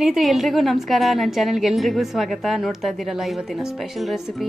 ಸ್ನೇಹಿತರೆ, ಎಲ್ರಿಗೂ ನಮಸ್ಕಾರ. ನನ್ನ ಚಾನಲ್ಗೆ ಎಲ್ರಿಗೂ ಸ್ವಾಗತ. ನೋಡ್ತಾ ಇದ್ದೀರಲ್ಲ, ಇವತ್ತಿನ ಸ್ಪೆಷಲ್ ರೆಸಿಪಿ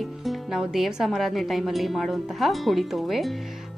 ನಾವು ದೇವ ಸಾಮರಾಧನೆ ಟೈಮಲ್ಲಿ ಮಾಡುವಂತಹ ಹುಳಿ ತೋವೆ.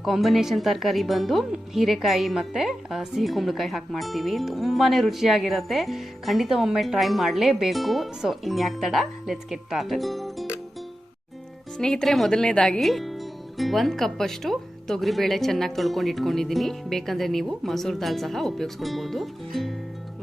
ಕಾಂಬಿನೇಷನ್ ತರಕಾರಿ ಬಂದು ಹೀರೆಕಾಯಿ ಮತ್ತು ಸಿಹಿ ಕುಂಬಳಕಾಯಿ ಹಾಕಿ ಮಾಡ್ತೀವಿ. ತುಂಬಾ ರುಚಿಯಾಗಿರುತ್ತೆ. ಖಂಡಿತ ಒಮ್ಮೆ ಟ್ರೈ ಮಾಡಲೇಬೇಕು. ಸೊ ಇನ್ಯಾಕೆ ತಡ? ಲೆಟ್ಸ್ ಗೆಟ್ ಸ್ನೇಹಿತರೆ, ಮೊದಲನೇದಾಗಿ ಒಂದು ಕಪ್ಪಷ್ಟು ತೊಗರಿಬೇಳೆ ಚೆನ್ನಾಗಿ ತೊಳ್ಕೊಂಡು ಇಟ್ಕೊಂಡಿದ್ದೀನಿ. ಬೇಕಂದರೆ ನೀವು ಮಸೂರ್ ದಾಲ್ ಸಹ ಉಪಯೋಗಿಸ್ಕೊಳ್ಬೋದು.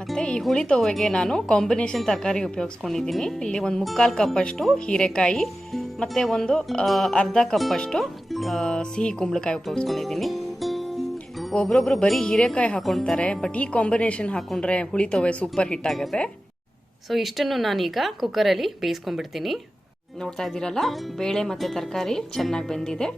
ಮತ್ತು ಈ ಹುಳಿ ತೋವೆಗೆ ನಾನು ಕಾಂಬಿನೇಷನ್ ತರಕಾರಿ ಉಪಯೋಗಿಸ್ಕೊಂಡಿದ್ದೀನಿ. ಇಲ್ಲಿ ಒಂದು ಮುಕ್ಕಾಲು ಕಪ್ಪಷ್ಟು ಹೀರೆಕಾಯಿ, ಮತ್ತು ಒಂದು ಅರ್ಧ ಕಪ್ಪಷ್ಟು ಸಿಹಿ ಕುಂಬಳಕಾಯಿ ಉಪಯೋಗಿಸ್ಕೊಂಡಿದ್ದೀನಿ. ಒಬ್ರೊಬ್ರು ಬರೀ ಹೀರೆಕಾಯಿ ಹಾಕೊಳ್ತಾರೆ ಬಟ್ ಈ ಕಾಂಬಿನೇಷನ್ ಹಾಕೊಂಡ್ರೆ ಹುಳಿ ತೋವೆ ಸೂಪರ್ ಹಿಟ್ ಆಗುತ್ತೆ. ಸೊ ಇಷ್ಟನ್ನು ನಾನೀಗ ಕುಕ್ಕರಲ್ಲಿ ಬೇಯಿಸ್ಕೊಂಡ್ಬಿಡ್ತೀನಿ. ನೋಡ್ತಾ ಇದ್ದೀರಲ್ಲ, ಬೇಳೆ ಮತ್ತು ತರಕಾರಿ ಚೆನ್ನಾಗಿ ಬೆಂದಿದೆ.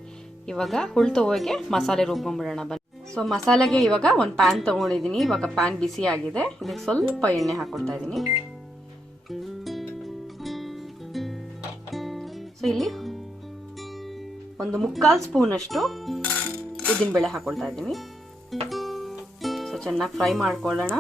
ಇವಾಗ ಹುಳಿ ತೋವೆಗೆ ಮಸಾಲೆ ರುಬ್ಕೊಂಡ್ಬಿಡೋಣ, ಬನ್ನಿ. ಸೊ ಮಸಾಲೆಗೆ ಇವಾಗ ಒಂದು ಪ್ಯಾನ್ ತಗೊಂಡಿದ್ದೀನಿ ಇವಾಗ ಪ್ಯಾನ್ ಬಿಸಿ ಆಗಿದೆ. ಇದಕ್ಕೆ ಸ್ವಲ್ಪ ಎಣ್ಣೆ ಹಾಕೊಳ್ತಾ ಇದ್ದೀನಿ ಸೊ ಇಲ್ಲಿ ಒಂದು ಮುಕ್ಕಾಲು ಸ್ಪೂನಷ್ಟು ಉದ್ದಿನ ಬೇಳೆ ಹಾಕೊಳ್ತಾ ಇದ್ದೀನಿ ಸೊ ಚೆನ್ನಾಗಿ ಫ್ರೈ ಮಾಡ್ಕೊಳ್ಳೋಣ.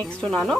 ನೆಕ್ಸ್ಟು ನಾನು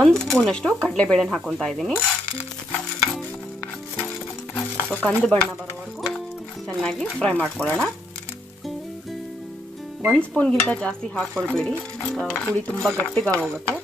ಒಂದು ಸ್ಪೂನಷ್ಟು ಕಡಲೆಬೇಳೆನ ಹಾಕೊತಾ ಇದ್ದೀನಿ ಸೊ ಕಂದು ಬಣ್ಣ ಬರೋವರೆಗೂ ಚೆನ್ನಾಗಿ ಫ್ರೈ ಮಾಡ್ಕೊಳ್ಳೋಣ. ಒಂದು ಸ್ಪೂನ್ಗಿಂತ ಜಾಸ್ತಿ ಹಾಕ್ಕೊಳ್ಬೇಡಿ. ಹುಳಿ ತುಂಬ ಗಟ್ಟಿಗಾಗೋಗುತ್ತೆ.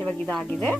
ಇವಾಗ ಇದಾಗಿದೆ.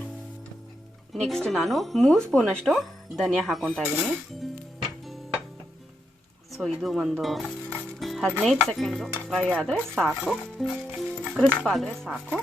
ನೆಕ್ಸ್ಟ್ ನಾನು ಮೂರು ಸ್ಪೂನ್ ಅಷ್ಟು ಧನಿಯಾ ಹಾಕೊತಾ ಇದ್ದೀನಿ. ಸೊ ಇದು ಒಂದು ಹದಿನೈದು ಸೆಕೆಂಡು ಫ್ರೈ ಆದರೆ ಸಾಕು. ಕ್ರಿಸ್ಪ್ ಆದರೆ ಸಾಕು.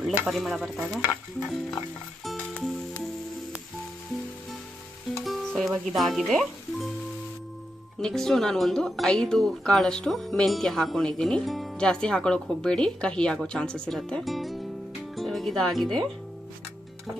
ಒಳ್ಳೆ ಪರಿಮಳ ಬರ್ತಾ ಇದೆ. ಇವಾಗ ಇದಾಗಿದೆ ನೆಕ್ಸ್ಟು ನಾನು ಒಂದು ಐದು ಕಾಳಷ್ಟು ಮೆಂತ್ಯ ಹಾಕೊಂಡಿದ್ದೀನಿ. ಜಾಸ್ತಿ ಹಾಕೊಳ್ಳೋಕೆ ಹೋಗಬೇಡಿ, ಕಹಿ ಆಗೋ ಚಾನ್ಸಸ್ ಇರುತ್ತೆ. ಇವಾಗ ಇದಾಗಿದೆ.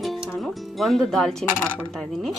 ನೆಕ್ಸ್ಟ್ ನಾನು ಒಂದು ದಾಲ್ಚಿನ್ನಿ ಹಾಕೊಳ್ತಾ ಇದ್ದೀನಿ.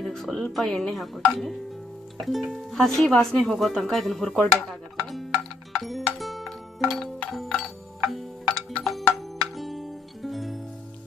ಇದಕ್ಕೆ ಸ್ವಲ್ಪ ಎಣ್ಣೆ ಹಾಕೊಳ್ತೀನಿ. ಹಸಿ ವಾಸನೆ ಹೋಗೋ ತನಕ ಇದನ್ನು ಹುರ್ಕೊಳ್ಬೇಕಾಗತ್ತೆ.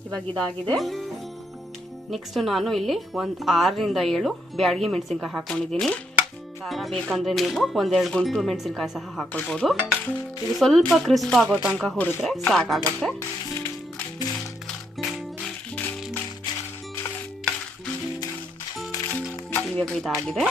ಇವಾಗ ಇದಾಗಿದೆ. ನೆಕ್ಸ್ಟ್ ನಾನು ಇಲ್ಲಿ ಒಂದು ಆರರಿಂದ ಏಳು ಬ್ಯಾಡಗಿ ಮೆಣಸಿನ್ಕಾಯಿ ಹಾಕೊಂಡಿದ್ದೀನಿ. ಖಾರ ಬೇಕಂದ್ರೆ ನೀವು ಒಂದೆರಡು ಗುಂಟು ಮೆಣಸಿನ್ಕಾಯಿ ಸಹ ಹಾಕೊಳ್ಬೋದು. ಇದು ಸ್ವಲ್ಪ ಕ್ರಿಸ್ಪ್ ಆಗೋ ತನಕ ಹುರಿದ್ರೆ ಸಾಕಾಗುತ್ತೆ. ಇದಾಗಿದೆ.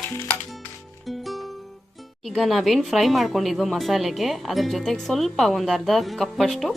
ಈಗ ನಾವೇನು ಫ್ರೈ ಮಾಡ್ಕೊಂಡಿದ್ವು ಮಸಾಲೆಗೆ, ಅದ್ರ ಜೊತೆಗೆ ಸ್ವಲ್ಪ ಒಂದು ಅರ್ಧ ಕಪ್ಪಷ್ಟು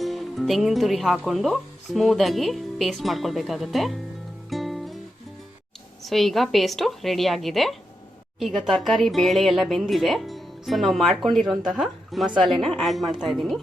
ತೆಂಗಿನ ತುರಿ ಹಾಕೊಂಡು ಸ್ಮೂದಾಗಿ ಪೇಸ್ಟ್ ಮಾಡ್ಕೊಳ್ಬೇಕಾಗುತ್ತೆ. ಸೊ ಈಗ ಪೇಸ್ಟು ರೆಡಿಯಾಗಿದೆ ಈಗ ತರಕಾರಿ ಬೇಳೆ ಎಲ್ಲ ಬೆಂದಿದೆ. ಸೊ ನಾವು ಮಾಡ್ಕೊಂಡಿರುವಂತಹ ಮಸಾಲೆನ ಆ್ಯಡ್ ಮಾಡ್ತಾ ಇದ್ದೀನಿ.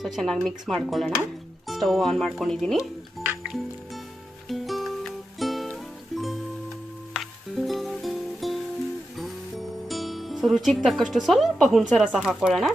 ಸೊ ಚೆನ್ನಾಗಿ ಮಿಕ್ಸ್ ಮಾಡ್ಕೊಳ್ಳೋಣ. ಸ್ಟವ್ ಆನ್ ಮಾಡ್ಕೊಂಡಿದ್ದೀನಿ. ಸೊ ರುಚಿಗೆ ತಕ್ಕಷ್ಟು ಸ್ವಲ್ಪ ಹುಣಸೆ ರಸ ಹಾಕೊಳ್ಳೋಣ.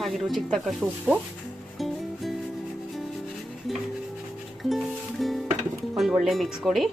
ಹಾಗೆ ರುಚಿಗೆ ತಕ್ಕಷ್ಟು ಉಪ್ಪು. ಒಂದು ಒಳ್ಳೆ ಮಿಕ್ಸ್ ಕೊಡಿ.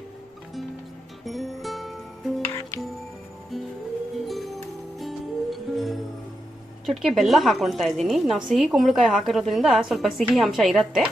ಚುಟ್ಕೆ ಬೆಲ್ಲ ಹಾಕೊಳ್ತಾ ಇದ್ದೀನಿ. ನಾವು ಸಿಹಿ ಕುಂಬಳಕಾಯಿ ಹಾಕಿರೋದ್ರಿಂದ ಸ್ವಲ್ಪ ಸಿಹಿ ಅಂಶ ಇರುತ್ತೆ.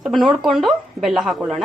ಸ್ವಲ್ಪ ನೋಡಿಕೊಂಡು ಬೆಲ್ಲ ಹಾಕೊಳ್ಳೋಣ.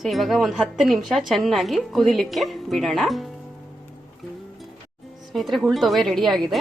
ಸೊ ಇವಾಗ ಒಂದು ಹತ್ತು ನಿಮಿಷ ಚೆನ್ನಾಗಿ ಕುದಿಲಿಕ್ಕೆ ಬಿಡೋಣ. ಸ್ನೇಹಿತರೆ ಹುಳು ತೊವೆ ರೆಡಿ ಆಗಿದೆ.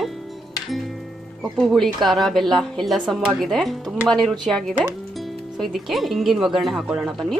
ಉಪ್ಪು ಹುಳಿ, ಖಾರ, ಬೆಲ್ಲ ಎಲ್ಲ ಸಮವಾಗಿದೆ. ತುಂಬಾ ರುಚಿಯಾಗಿದೆ. ಸೊ ಇದಕ್ಕೆ ಹಿಂಗಿನ ಒಗ್ಗರಣೆ ಹಾಕೊಳ್ಳೋಣ. ಬನ್ನಿ.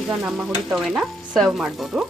ಈಗ ನಮ್ಮ ಹುಳಿ ತವೆನ ಸರ್ವ್ ಮಾಡ್ಬೋದು.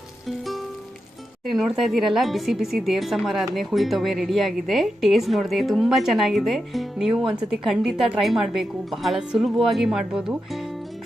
ನೋಡ್ತಾ ಇದ್ದೀರಲ್ಲ, ಬಿಸಿ ಬಿಸಿ ದೇವ್ರ ಸಮಾರಾಧನೆ ಹುಳಿ ತವೆ ರೆಡಿ ಆಗಿದೆ. ಟೇಸ್ಟ್ ನೋಡಿದೆ ತುಂಬ ಚೆನ್ನಾಗಿದೆ. ನೀವು ಒಂದ್ಸತಿ ಖಂಡಿತ ಟ್ರೈ ಮಾಡಬೇಕು. ಬಹಳ ಸುಲಭವಾಗಿ ಮಾಡ್ಬೋದು.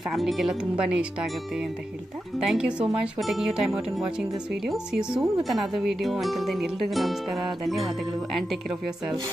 ಫ್ಯಾಮ್ಲಿಗೆಲ್ಲ ತುಂಬಾ ಇಷ್ಟ ಆಗುತ್ತೆ ಅಂತ ಹೇಳ್ತಾ. Thank you so much for taking you time out and watching this video see you soon with another video until then ಎಲ್ರಿಗೂ ನಮಸ್ಕಾರ. ಧನ್ಯವಾದಗಳು. And take care of yourself